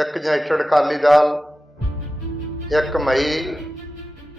ਇੱਕ ਜਨਰੇਟਡ ਅਕਾਲੀ ਦਲ 1 ਮਈ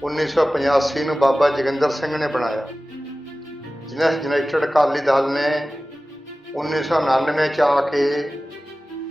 1985 ਨੂੰ ਬਾਬਾ ਜੋਗਿੰਦਰ ਸਿੰਘ ਨੇ ਬਣਾਇਆ। ਜਿਨ੍ਹਾਂ ਜਨਰੇਟਡ ਅਕਾਲੀ ਦਲ ਨੇ 1999 ਚ ਆ ਕੇ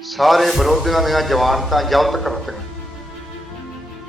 ਸਾਰੇ ਵਿਰੋਧੀਆਂ ਦੀਆਂ ਜਵਾਨਤਾਂ ਜ਼ਬਤ ਕਰਤੀਆਂ।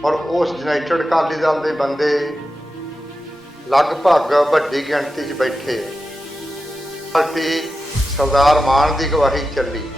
ਔਰ ਉਸ ਜਨਰੇਟਡ ਅਕਾਲੀ ਦਲ ਦੇ ਬੰਦੇ ਲਗਭਗ ਵੱਡੀ ਗਿਣਤੀ 'ਚ ਬੈਠੇ। ਆ ਪਾਰਟੀ ਸਰਦਾਰ ਮਾਨ ਦੀ ਗਵਾਹੀ ਚੱਲੀ।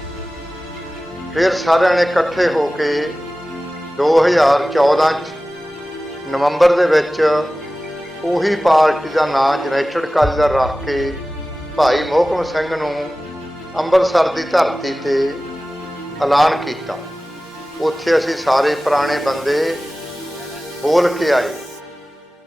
ਫਿਰ ਸਾਰਿਆਂ ਨੇ ਇਕੱਠੇ ਹੋ ਕੇ 2014 ਚ ਨਵੰਬਰ ਦੇ ਵਿੱਚ ਉਹੀ ਪਾਰਟੀ ਦਾ ਨਾਂ ਜਨਰੇਟਡ ਅਕਾਲੀ ਦਲ ਰੱਖ ਕੇ ਭਾਈ ਮੋਹਕਮ ਸਿੰਘ ਨੂੰ ਅੰਮ੍ਰਿਤਸਰ ਦੀ ਧਰਤੀ ਤੇ ਐਲਾਨ ਕੀਤਾ। ਉੱਥੇ ਅਸੀਂ ਸਾਰੇ ਪੁਰਾਣੇ ਬੰਦੇ ਬੋਲ ਕੇ ਆਏ।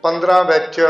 15 ਵਿੱਚ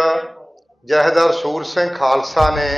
ਜਹਦਰ ਸੂਰ ਸਿੰਘ ਖਾਲਸਾ ਨੇ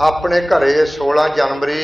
ਆਪਣੇ ਘਰੇ 16 ਜਨਵਰੀ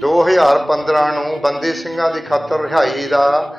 2015 ਨੂੰ ਬੰਦੀ ਸਿੰਘਾਂ ਦੀ ਖਾਤਰ ਰਿਹਾਈ ਦਾ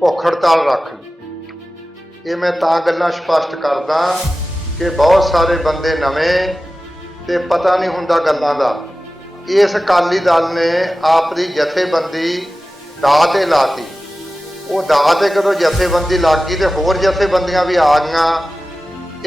ਭੁੱਖ ਹੜਤਾਲ ਰੱਖ ਲਈ। ਇਹ ਮੈਂ ਤਾਂ ਗੱਲਾਂ ਸਪਸ਼ਟ ਕਰਦਾ ਕਿ ਬਹੁਤ ਸਾਰੇ ਬੰਦੇ ਨਵੇਂ ਤੇ ਪਤਾ ਨਹੀਂ ਹੁੰਦਾ ਗੱਲਾਂ ਦਾ। ਇਸ ਅਕਾਲੀ ਦਲ ਨੇ ਆਪ ਦੀ ਜਥੇਬੰਦੀ ਦਾ ਤੇ ਲਾਤੀ ਉਹ ਦਾ ਤੇ ਕਦੋਂ ਜਥੇਬੰਦੀ ਲੱਗ ਗਈ ਤੇ ਹੋਰ ਜਥੇਬੰਦੀਆਂ ਵੀ ਆ ਗਈਆਂ,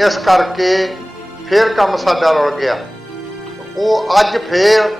ਇਸ ਕਰਕੇ ਫਿਰ ਕੰਮ ਸਾਡਾ ਰੁਲ ਗਿਆ। ਉਹ ਅੱਜ ਫੇਰ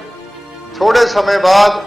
ਥੋੜੇ ਸਮੇਂ ਬਾਅਦ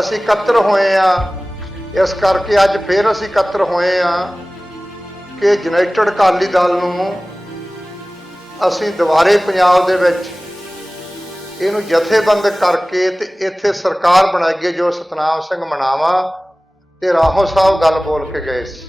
ਅਸੀਂ ਇਕੱਤਰ ਹੋਏ ਆ ਇਸ ਕਰਕੇ ਅੱਜ ਫੇਰ ਅਸੀਂ ਇਕੱਤਰ ਹੋਏ ਆ ਕਿ ਯੂਨਾਈਟਿਡ ਅਕਾਲੀ ਦਲ ਨੂੰ ਅਸੀਂ ਦੁਬਾਰੇ ਪੰਜਾਬ ਦੇ ਵਿੱਚ ਇਹਨੂੰ ਜਥੇਬੰਦ ਕਰਕੇ ਤੇ ਇੱਥੇ ਸਰਕਾਰ ਬਣਾਈਏ ਜੋ ਸਤਨਾਮ ਸਿੰਘ ਮਨਾਵਾ ਤੇ ਰਾਹੋਂ ਸਾਹਿਬ ਗੱਲ ਬੋਲ ਕੇ ਗਏ ਸੀ।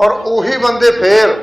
ਔਰ ਉਹੀ ਬੰਦੇ ਫੇਰ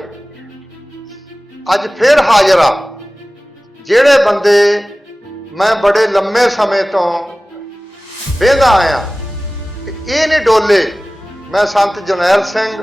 ਅੱਜ ਫੇਰ ਹਾਜ਼ਰ ਆ। ਜਿਹੜੇ ਬੰਦੇ ਮੈਂ ਬੜੇ ਲੰਮੇ ਸਮੇਂ ਤੋਂ ਵੇਂਦਾ ਆਇਆ। ਤੇ ਇਹ ਨਹੀਂ ਡੋਲੇ, ਮੈਂ ਸੰਤ ਜਨੈਲ ਸਿੰਘ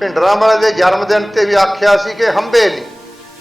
ਭਿੰਡਰਾਂ ਵਾਲੇ ਦੇ ਜਨਮ ਦਿਨ ਤੇ ਵੀ ਆਖਿਆ ਸੀ ਕਿ ਹੰਬੇ ਨਹੀਂ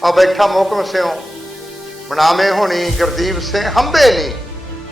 ਆ ਬੈਠਾ ਮੋਕਮ ਸਿਓ ਬਣਾਵੇਂ ਹੋਣੀ ਗੁਰਦੀਪ ਸਿੰਘ, ਹੰਬੇ ਨਹੀਂ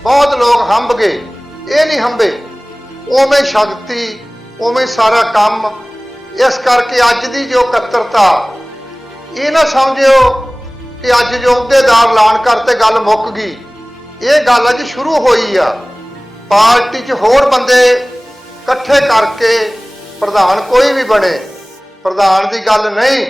ਬਹੁਤ ਲੋਕ ਹੰਬ ਗਏ, ਇਹ ਨਹੀਂ ਹੰਬੇ। ਉਵੇਂ ਸ਼ਕਤੀ, ਉਵੇਂ ਸਾਰਾ ਕੰਮ, ਇਸ ਕਰਕੇ ਅੱਜ ਦੀ ਜੋ ਕੱਤਰਤਾ ਇਹ ਨਾ ਸਮਝਿਓ ਕਿ ਅੱਜ ਜੋ ਅਹੁਦੇਦਾਰ ਐਲਾਨ ਕਰਤੇ ਗੱਲ ਮੁੱਕ ਗਈ। ਇਹ ਗੱਲ ਅੱਜ ਸ਼ੁਰੂ ਹੋਈ ਆ। ਪਾਰਟੀ 'ਚ ਹੋਰ ਬੰਦੇ ਇਕੱਠੇ ਕਰਕੇ ਪ੍ਰਧਾਨ ਕੋਈ ਵੀ ਬਣੇ, ਪ੍ਰਧਾਨ ਦੀ ਗੱਲ ਨਹੀਂ।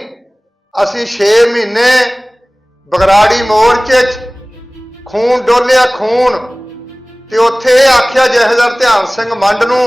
ਅਸੀਂ 6 ਮਹੀਨੇ ਬਗਰਾੜੀ ਮੋਰਚੇ 'ਚ ਖੂਨ ਡੋਲਿਆ ਖੂਨ ਤੇ ਉੱਥੇ ਇਹ ਆਖਿਆ ਜਹੇਦਾਰ ਧਿਆਨ ਸਿੰਘ ਮੰਡ ਨੂੰ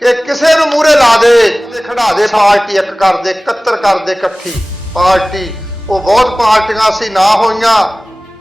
ਕਿ ਕਿਸੇ ਨੂੰ ਮੂਹਰੇ ਲਾ ਦੇ ਤੇ ਖੜਾ ਦੇ ਪਾਰਟੀ ਇੱਕ ਕਰ ਦੇ 71 ਕਰ ਦੇ ਇਕੱਠੀ ਪਾਰਟੀ। ਉਹ ਬਹੁਤ ਪਾਰਟੀਆਂ ਸੀ, ਨਾ ਹੋਈਆਂ।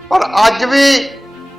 ਪਰ ਅੱਜ ਵੀ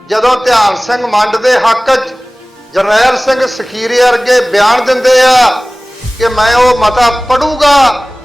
ਜਦੋਂ ਧਿਆਨ ਸਿੰਘ ਮੰਡ ਦੇ ਹੱਕ 'ਚ ਜਰਨੈਲ ਸਿੰਘ ਸਖੀਰੇ ਵਰਗੇ ਬਿਆਨ ਦਿੰਦੇ ਆ ਕਿ ਮੈਂ ਉਹ ਮਤਾ ਪੜੂਗਾ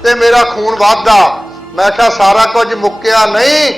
ਤੇ ਮੇਰਾ ਖੂਨ ਵੱਧਦਾ, ਮੈਂ ਕਿਹਾ ਸਾਰਾ ਕੁਝ ਮੁੱਕਿਆ ਨਹੀਂ,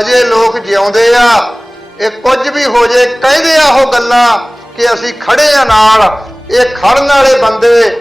ਅਜੇ ਲੋਕ ਜਿਉਂਦੇ ਆ, ਇਹ ਕੁਝ ਵੀ ਹੋ ਜੇ ਕਹਿੰਦੇ ਆ ਉਹ ਗੱਲਾਂ ਕਿ ਅਸੀਂ ਖੜੇ ਆ ਨਾਲ, ਇਹ ਖੜਨ ਵਾਲੇ ਬੰਦੇ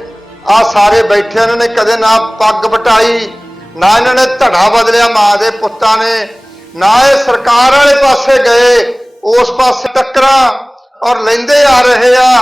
ਆ ਸਾਰੇ ਬੈਠੇ ਇਹਨਾਂ ਨੇ ਕਦੇ ਨਾ ਪੱਗ ਬਟਾਈ ਨਾ ਇਹਨਾਂ ਨੇ ਧੜਾ ਬਦਲਿਆ, ਮਾਂ ਦੇ ਪੁੱਤਾਂ ਨੇ। ਨਾ ਇਹ ਸਰਕਾਰ ਵਾਲੇ ਪਾਸੇ ਗਏ, ਉਸ ਪਾਸੇ ਟੱਕਰਾਂ ਔਰ ਲੈਂਦੇ ਆ ਰਹੇ ਆ।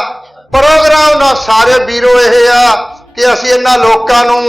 ਪ੍ਰੋਗਰਾਮ ਨਾਲ ਸਾਰੇ ਵੀਰੋ ਇਹ ਆ ਕਿ ਅਸੀਂ ਇਹਨਾਂ ਲੋਕਾਂ ਨੂੰ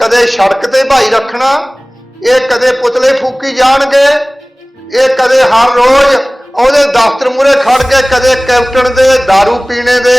ਕਦੇ ਸੜਕ ਤੇ ਭਾਈ ਰੱਖਣਾ, ਇਹ ਕਦੇ ਪੁਤਲੇ ਫੂਕੀ ਜਾਣਗੇ, ਇਹ ਕਦੇ ਹਰ ਰੋਜ਼ ਉਹਦੇ ਦਫ਼ਤਰ ਮੂਰੇ ਖੜ ਕੇ ਕਦੇ ਕੈਪਟਨ ਦੇ दारू ਪੀਣੇ ਦੇ,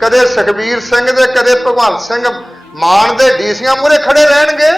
ਕਦੇ ਸੁਖਬੀਰ ਸਿੰਘ ਦੇ, ਕਦੇ ਭਗਵੰਤ ਸਿੰਘ ਮਾਨ ਦੇ ਡੀਸੀਆਂ ਮੂਰੇ ਖੜੇ ਰਹਿਣਗੇ।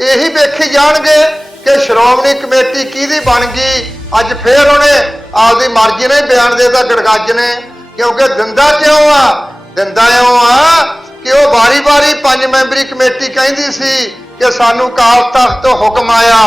ਇਹੀ ਵੇਖੀ ਜਾਣਗੇ ਕਿ ਸ਼੍ਰੋਮਣੀ ਕਮੇਟੀ ਕਿਹਦੀ ਬਣ ਗਈ। ਅੱਜ ਫੇਰ ਉਹਨੇ ਆਪਦੀ ਮਰਜ਼ੀ ਨਾਲ ਬਿਆਨ ਦੇਤਾ ਗੜਗੱਜ ਨੇ, ਕਿਉਂਕਿ ਦਿੰਦਾ ਕਿਉਂ ਆ? ਦਿੰਦਾ ਇਉਂ ਆ ਕਿ ਉਹ ਵਾਰੀ-ਵਾਰੀ ਪੰਜ ਮੈਂਬਰੀ ਕਮੇਟੀ ਕਹਿੰਦੀ ਸੀ ਕਿ ਸਾਨੂੰ ਕਾਲ ਤਖਤ ਤੋਂ ਹੁਕਮ ਆਇਆ।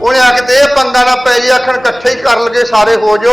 ਉਹਨੇ ਆ ਕੇ ਤੇ ਇਹ ਪੰਗਾ ਨਾ ਪੈ ਜੀ ਆਖਣ ਇਕੱਠੇ ਹੀ ਕਰ ਲਗੇ ਸਾਰੇ, ਹੋ ਜੋ,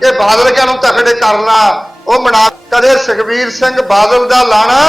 ਕਿ ਬਾਦਲ ਕਿਆਂ ਨੂੰ ਤਖੜੇ ਕਰਨਾ ਉਹ ਮਨਾ ਕਦੇ ਸੁਖਬੀਰ ਸਿੰਘ ਬਾਦਲ ਦਾ ਲਾਣਾ,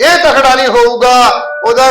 ਇਹ ਤਖੜਾ ਨਹੀਂ ਹੋਊਗਾ। ਉਹਦਾ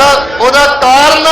ਉਹਦਾ ਉਹਦਾ ਕਾਰਨ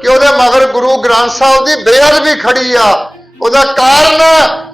ਕਿ ਉਹਦੇ ਮਗਰ ਗੁਰੂ ਗ੍ਰੰਥ ਸਾਹਿਬ ਦੀ ਬੇਅਦਬੀ ਖੜੀ ਆ। ਉਹਦਾ ਕਾਰਨ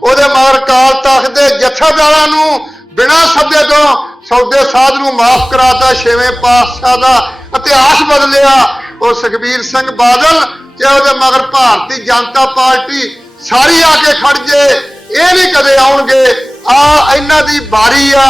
ਉਹਦੇ ਮਗਰ ਕਾਲ ਤਖਤ ਦੇ ਜਥੇਦਾਰਾਂ ਨੂੰ ਬਿਨਾਂ ਸੱਦੇ ਤੋਂ ਸੌਦੇ ਸਾਧ ਨੂੰ ਮਾਫ ਕਰਾਤਾ, ਛੇਵੇਂ ਪਾਤਸ਼ਾਹ ਦਾ ਇਤਿਹਾਸ ਬਦਲਿਆ। ਉਹ ਸੁਖਬੀਰ ਸਿੰਘ ਬਾਦਲ ਤੇ ਉਹਦੇ ਮਗਰ ਭਾਰਤੀ ਜਨਤਾ ਪਾਰਟੀ ਸਾਰੀ ਆ ਕੇ ਖੜ ਜੇ। ਇਹ ਨਹੀਂ ਕਦੇ ਆਉਣਗੇ, ਆ ਇਹਨਾਂ ਦੀ ਬਾਰੀ ਆ।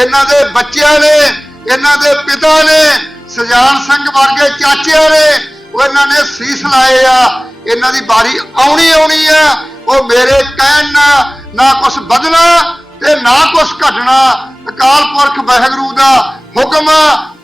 ਇਹਨਾਂ ਦੇ ਬੱਚਿਆਂ ਨੇ, ਇਹਨਾਂ ਦੇ ਪਿਤਾ ਨੇ ਸਜਾਨ ਸਿੰਘ ਵਰਗੇ ਚਾਚਿਆਂ ਨੇ ਉਹ ਇਹਨਾਂ ਨੇ ਸੀਸ ਲਾਏ ਆ, ਇਹਨਾਂ ਦੀ ਬਾਰੀ ਆਉਣੀ ਆਉਣੀ ਆ, ਉਹ ਮੇਰੇ ਕਹਿਣ ਨਾਲ ਨਾ ਕੁਝ ਬਦਲਾ ਤੇ ਨਾ ਕੁਛ ਘਟਣਾ। ਅਕਾਲ ਪੁਰਖ ਵਾਹਿਗੁਰੂ ਦਾ ਹੁਕਮ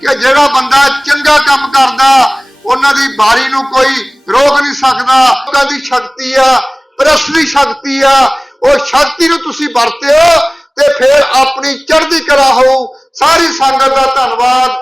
ਕਿ ਜਿਹੜਾ ਬੰਦਾ ਚੰਗਾ ਕੰਮ ਕਰਦਾ, ਉਹਨਾਂ ਦੀ ਬਾਰੀ ਨੂੰ ਕੋਈ ਰੋਕ ਨਹੀਂ ਸਕਦਾ। ਉਹਨਾਂ ਦੀ ਸ਼ਕਤੀ ਆ ਪ੍ਰਸਲੀ ਸ਼ਕਤੀ ਆ, ਉਹ ਸ਼ਕਤੀ ਨੂੰ ਤੁਸੀਂ ਵਰਤਿਓ ਤੇ ਫਿਰ ਆਪਣੀ ਚੜ੍ਹਦੀ ਕਲਾ ਹੋਊ। ਸਾਰੀ ਸੰਗਤ ਦਾ ਧੰਨਵਾਦ।